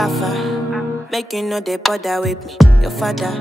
Alpha, make you know they bother with me. Your father,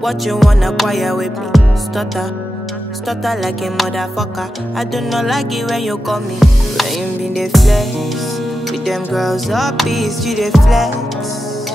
what you wanna acquire with me? Stutter, stutter like a motherfucker. I do not like it when you call me. When you been the flex, with them girls up peace, you the flex.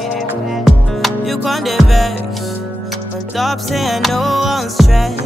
You can't the vex. On top saying no one stress,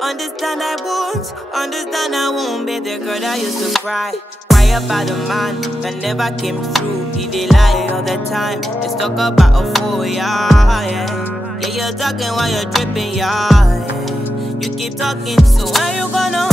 Understand, I won't, understand I won't be the girl that used to cry. Cry about a man that never came through. He did lie all the time. Let's talk about a fool, yeah, yeah. Yeah, you're talking while you're dripping, yeah, yeah. You keep talking, so when you gonna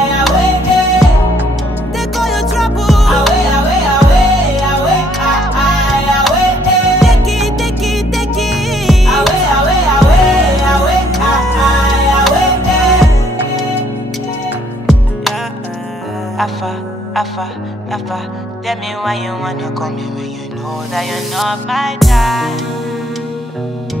Alpha, Alpha, Alpha. Tell me why you wanna call me when you know that you're not my type.